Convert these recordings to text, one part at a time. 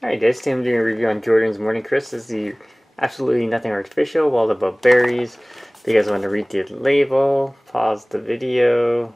Alright guys, today I'm doing a review on Jordan's Morning Crisp. This is the absolutely nothing artificial, all about berries. If you guys want to read the label, pause the video.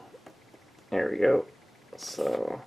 There we go. So,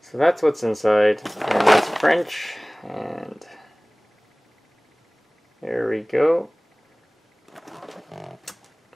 so that's what's inside. And it's French. And there we go.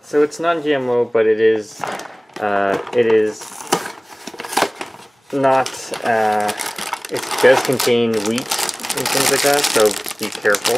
So it's non-GMO, but it is, uh, it is not, uh, it does contain wheat and things like that, so be careful.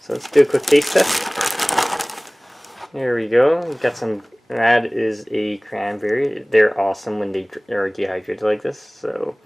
So let's do a quick taste test. There we go. We've got some. That is a cranberry. They're awesome when they are dehydrated like this. So.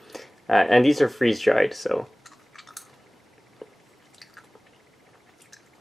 Uh, and these are freeze dried, so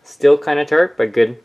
still kind of tart, but good.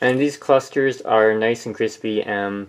And these clusters are nice and crispy and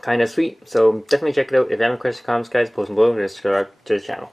kind of sweet. So definitely check it out. If you have any questions comments, guys, post them below and subscribe to the channel.